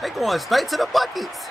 They going straight to the buckets.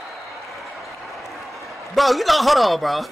Bro, you know, hold on, bro.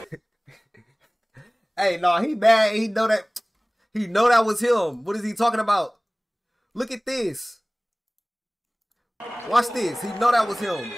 hey, no, he bad. He know that. He know that was him. What is he talking about? Look at this. Watch this. He know that was him.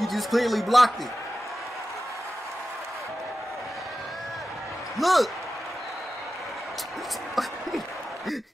You just clearly blocked it. Look.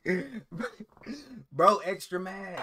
Bro, extra mad.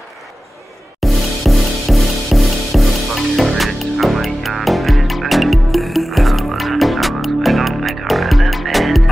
Oh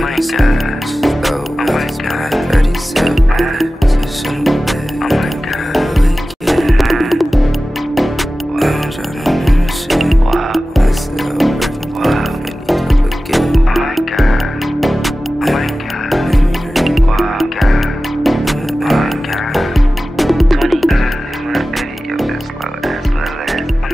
my gosh,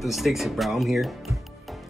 The sticks here, bro. I'm here.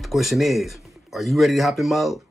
The question is, are you ready to hop in mode?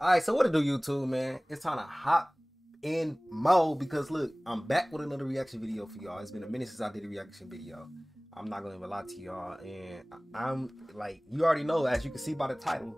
Alright, so what to do, YouTube, man? It's time to hop in mode because look, I'm back with another reaction video for y'all. It's been a minute since I did a reaction video. I'm not gonna lie to y'all, and I'm like, you already know, as you can see by the title,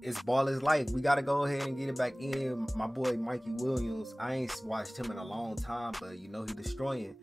it's ball is life. We gotta go ahead and get it back in. My boy Mikey Williams. I ain't watched him in a long time, but you know he destroying.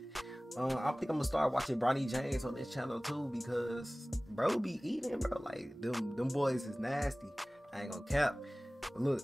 Uh, I think I'm gonna start watching Bronny James on this channel too because bro be eating, bro. Like them them boys is nasty. I ain't gonna cap. But look,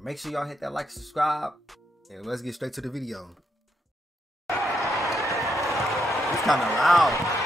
make sure y'all hit that like, subscribe, and let's get straight to the video. It's kind of loud.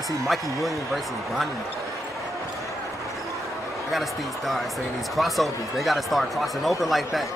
Gotta see Mikey Williams versus Bronny. I gotta see start saying these crossovers. They gotta start crossing over like that.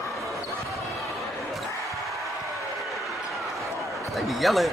They be yelling.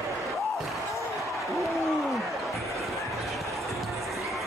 Ooh.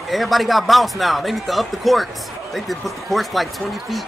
Everybody got bounced now. They need to up the courts. They need to put the courts like 20 feet.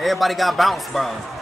Everybody got bounced, bro.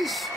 Sheesh.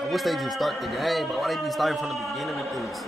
I wish they just start the game, but why they be starting from the beginning with this?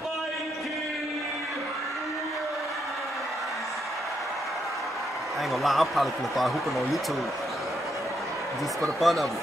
I ain't gonna lie, I'm probably gonna start hooping on YouTube. Just for the fun of it.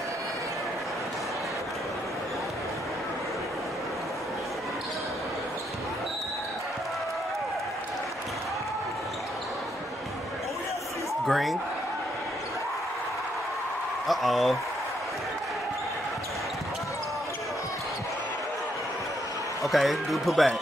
Green. Uh-oh. Okay, do put back.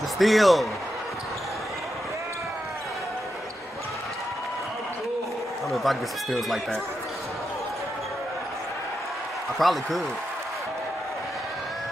The steal. I don't know if I can get some steals like that. I probably could.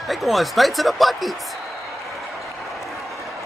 They going straight to the buckets.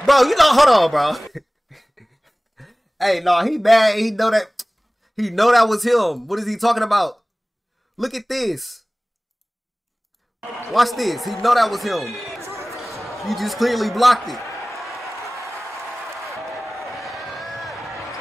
Bro, you know, hold on, bro. hey, no, he bad. He know that. He know that was him. What is he talking about? Look at this. Watch this. He know that was him. You just clearly blocked it.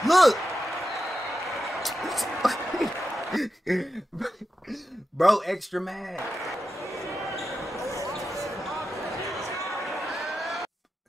Look. Bro, extra mad.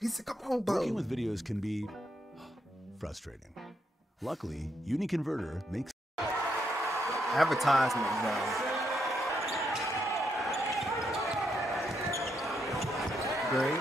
He said, come on, bro. Working with videos can be frustrating. Luckily, UniConverter makes Advertisement, bro. Great.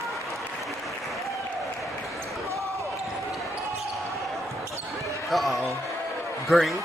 Uh-oh. Green.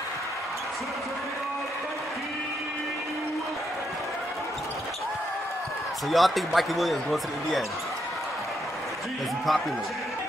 So y'all think Mikey Williams going to the NBA? Is he popular?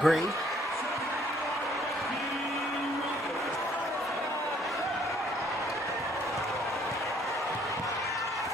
Green.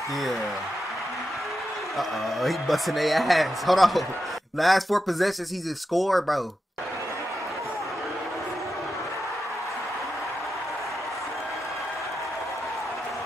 Yeah. Uh oh, he busting their ass. Hold on. Last four possessions, he's a score, bro. Uh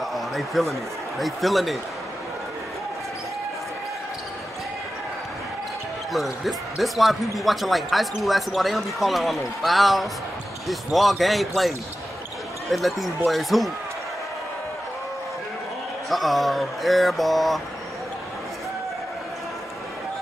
oh, they feeling it. They feeling it. This this why people be watching like high school basketball. They don't be calling all those fouls. This raw gameplay. They let these boys hoop. Uh oh, air ball.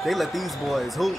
They let these boys hoop.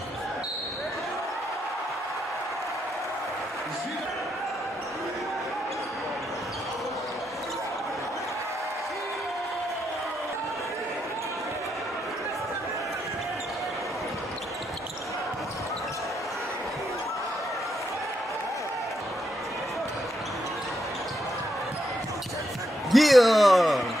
Yeah.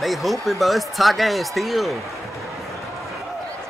They hooping, bro. It's tie game still.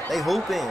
They hooping.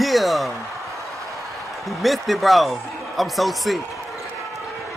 Yeah. He missed it, bro. I'm so sick.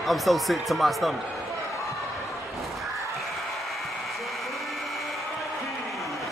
I'm so sick to my stomach.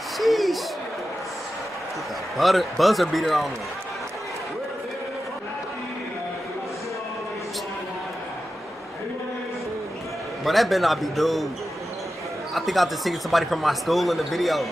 Sheesh. Put the butter, buzzer beater on him. But that better not be dude. I think I just seen somebody from my school in the video.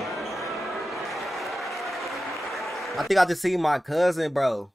I think I just seen my cousin, bro.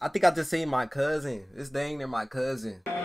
I think I just seen my cousin. This dang near my cousin. That's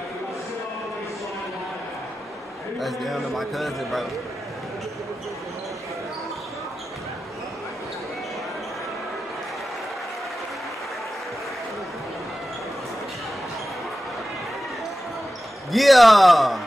down to my cousin, bro. Yeah.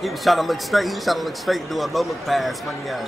He was trying to look straight. He was trying to look straight and do a no look pass. Funny guy.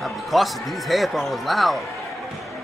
I'd be cautious. These headphones loud.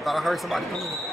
Thought I heard somebody coming.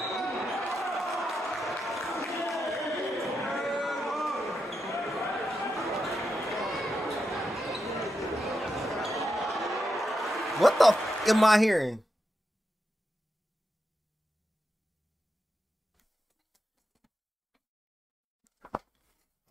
What the f am I hearing?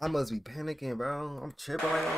I must be panicking, bro. I'm tripping right now.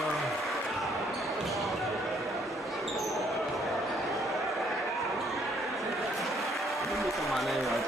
Let me look at my name right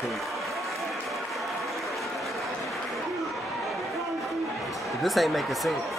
quick. This ain't making sense.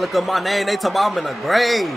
Look up my name, they talk about I'm in a grave.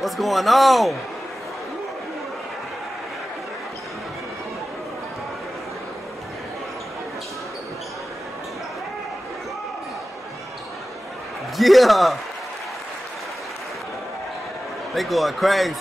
What's going on? Yeah. They going crazy.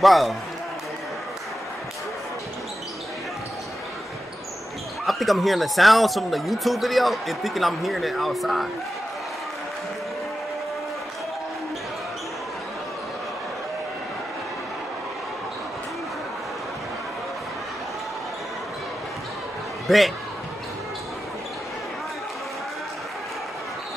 Bro. Think I'm hearing the sounds from the YouTube video and thinking I'm hearing it outside. Bet.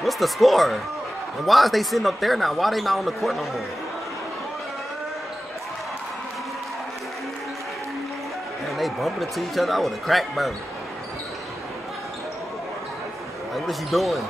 What's the score? And why is they sitting up there now? Why are they not on the court no more? They bumping into each other. I would have cracked, bro. Like, what is you doing?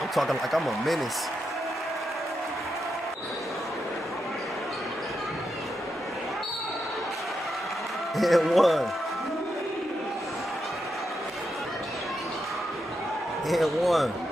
I'm talking like I'm a menace. And one. And one.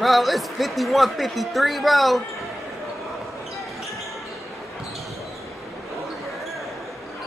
Bro, it's 51-53, bro.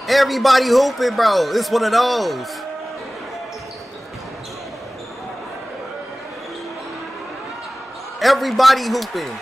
Everybody hooping, bro. It's one of those. Everybody hooping.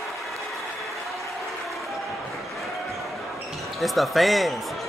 It's the fans.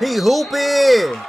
He hooping.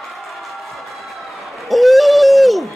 Ooh.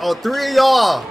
Oh, three of y'all.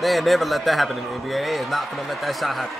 They ain't never let that happen in the NBA. They is not gonna let that shot happen.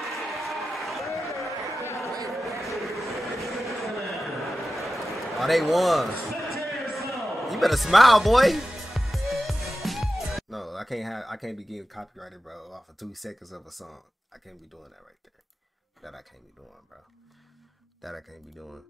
Oh, they won. You better smile, boy. Can't have. I can't be getting copyrighted, bro, off of two seconds of a song. I can't be doing that right there. That I can't be doing, bro. That I can't be doing.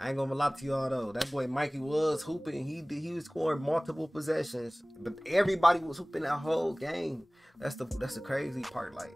I ain't gonna lie to y'all though. That boy Mikey was hooping. He he was scoring multiple possessions, but everybody was hooping that whole game. That's the that's the crazy part. Like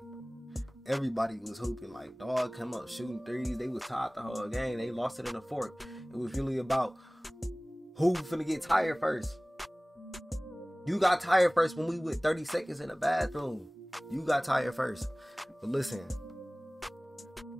everybody was hooping. Like dog come up shooting threes. They was tied the whole game. They lost it in the fourth. It was really about who finna get tired first. You got tired first when we went 30 seconds in the bathroom. You got tired first. But listen,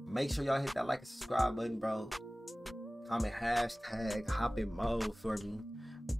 make sure y'all hit that like and subscribe button, bro. Comment hashtag hopping mode for me.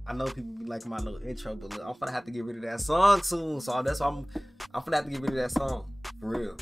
I know people be liking my little intro, but look, I'm gonna have to get rid of that song soon. So that's why I'm I'm gonna have to get rid of that song. For real.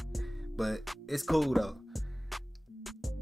But it's cool though.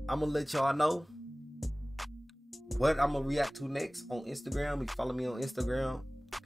I'm gonna let y'all know what I'm gonna react to next on Instagram. You follow me on Instagram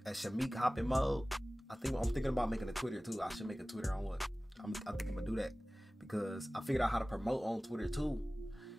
at Shameek Hopping Mode. I think I'm thinking about making a Twitter too. I should make a Twitter on what? I'm I think I'm gonna do that because I figured out how to promote on Twitter too.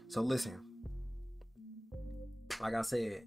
So listen, like I said,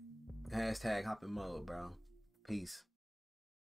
hashtag hopping mode, bro. Peace.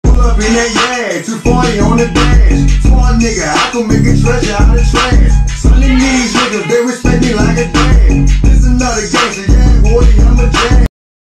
In that yag, 240 on the dash. Smart nigga, I can make a treasure out of trash. Sunny niggas, they respect me like a dad. This gangster, yeah, boy, I'm a.